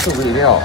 สูบบุหรี่ไม่ออก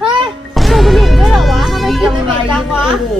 เฮ้ยสูบบุหรี่ด้วยเหรอวะทำไมกลินมันเหม็นจังวะ โอ้โห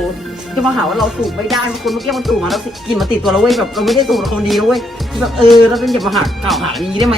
จะมาหาว่าเราสูบไม่ได้คนเมื่อกี้มันสูบมาแล้วกลินมาติดตัวเราเว้ยแบบเราไม่ได้สูบเราคนดีนะเว้ยคือแบบเออเราเป็นอย่ามาหากล่าวหาอย่างนี้ได้ไหม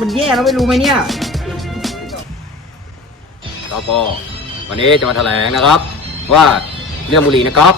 มันแย่เราไม่รู้ไหมเนี่ย ครับก็วันนี้จะมาแถลงนะครับ ว่าเรื่องบุหรี่นะครับ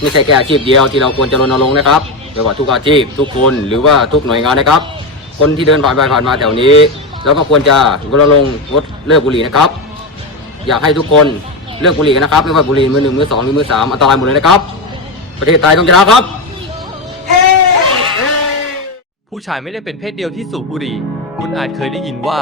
ไม่ใช่แค่อาชีพเดียวที่เราควรจะรณรงค์นะครับ โดยว่าทุกอาชีพทุกคนหรือว่าทุกหน่วยงานนะครับ คนที่เดินผ่านไปผ่านมาแถวนี้เราก็ควรจะรณรงค์งดเลิกบุหรี่นะครับ อยากให้ทุกคนเลิกบุหรี่กันนะครับ ไม่ว่าบุหรี่มือหนึ่งมือสองหรือมือสามอันตรายหมดเลยนะครับ ประเทศไทยต้องชนะครับ ผู้ชายไม่ได้เป็นเพศเดียวที่สูบบุหรี่ คุณอาจเคยได้ยินว่า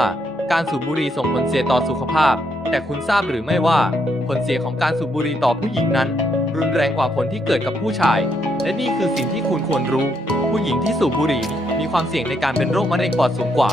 การสูบบุหรี่ส่งผลเสียต่อสุขภาพ แต่คุณทราบหรือไม่ว่าผลเสียของการสูบบุหรี่ต่อผู้หญิงนั้น รุนแรงกว่าผลที่เกิดกับผู้ชาย และนี่คือสิ่งที่คุณควรรู้ ผู้หญิงที่สูบบุหรี่มีความเสี่ยงในการเป็นโรคมะเร็งปอดสูงกว่า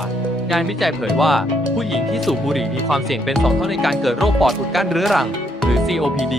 งานวิจัยเผยว่า ผู้หญิงที่สูบบุหรี่มีความเสี่ยงเป็นสองเท่าในการเกิดโรคปอดอุดกั้นเรื้อรัง หรือ COPD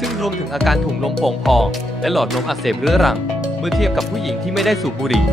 ซึ่งรวมถึงอาการถุงลมโป่งพอง และหลอดลมอักเสบเรื้อรัง เมื่อเทียบกับผู้หญิงที่ไม่ได้สูบบุหรี่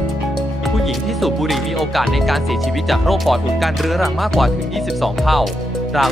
ผู้หญิงที่สูบบุหรี่มีโอกาสในการเสียชีวิตจากโรคปอดอุดกั้นเรื้อรังมากกว่าถึง 22 เท่าราว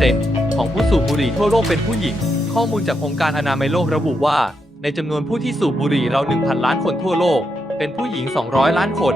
20%ของผู้สูบบุหรี่ทั่วโลกเป็นผู้หญิง ข้อมูลจากองค์การอนามัยโลกระบุว่า ในจำนวนผู้ที่สูบบุหรี่ราว1,000 ล้านคนทั่วโลก เป็นผู้หญิง 200 ล้านคน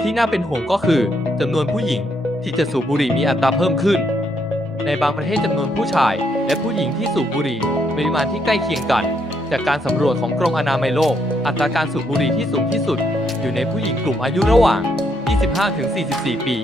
ที่น่าเป็นห่วงก็คือจำนวนผู้หญิงที่จะสูบบุหรี่มีอัตราเพิ่มขึ้น ในบางประเทศจำนวนผู้ชาย และผู้หญิงที่สูบบุหรี่ปริมาณที่ใกล้เคียงกัน จากการสำรวจของกรมอนามัยโลก อัตราการสูบบุหรี่ที่สูงที่สุด อยู่ในผู้หญิงกลุ่มอายุระหว่าง 25-44 ปี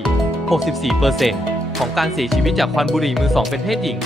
64%ของการเสียชีวิตจากควันบุหรี่มือสองเป็นเพศหญิง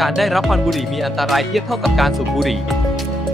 การได้รับควันบุหรี่มีอันตรายเทียบเท่ากับการสูบบุหรี่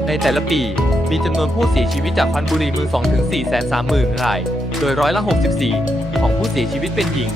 ในแต่ละปี มีจำนวนผู้เสียชีวิตจากควันบุหรี่มือ2ถึง430,000ราย โดยร้อยละ 64 ของผู้เสียชีวิตเป็นหญิง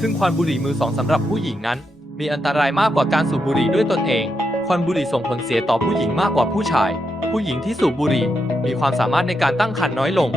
ซึ่งควันบุหรี่มือสองสำหรับผู้หญิงนั้น มีอันตรายมากกว่าการสูบบุหรี่ด้วยตนเอง ควันบุหรี่ส่งผลเสียต่อผู้หญิงมากกว่าผู้ชาย ผู้หญิงที่สูบบุหรี่มีความสามารถในการตั้งครรภ์น้อยลง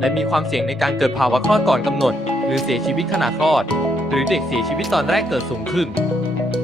และมีความเสี่ยงในการเกิดภาวะคลอดก่อนกำหนด หรือเสียชีวิตขณะคลอด หรือเด็กเสียชีวิตตอนแรกเกิดสูงขึ้น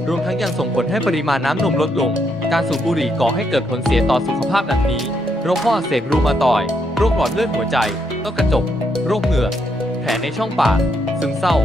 รวมทั้งยังส่งผลให้ปริมาณน้ำนมลดลง การสูบบุหรี่ก่อให้เกิดผลเสียต่อสุขภาพดังนี้ โรคข้ออักเสบรูมาตอย โรคหลอดเลือดหัวใจต้อกระจก โรคเหงือกแผลในช่องปาก ซึมเศร้า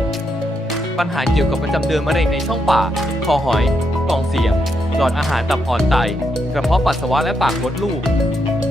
ปัญหาเกี่ยวกับประจำเดือนมะเร็งในช่องปาก คอหอยกล่องเสียง หลอดอาหารตับอ่อนไต กระเพาะปัสสาวะและปากมดลูก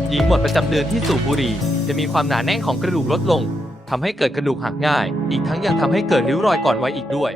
หญิงหมดประจำเดือนที่สูบบุหรี่ จะมีความหนาแน่นของกระดูกลดลงทำให้เกิดกระดูกหักง่าย อีกทั้งยังทำให้เกิดริ้วรอยก่อนวัยอีกด้วย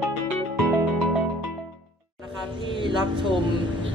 รับชม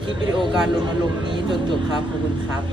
คลิปวิดีโอการรณรงค์นี้จนจบครับ ขอบคุณครับ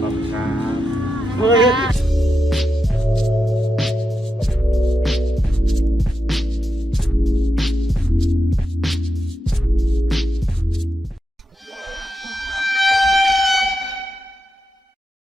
ขอบคุณครับ เฮ้ย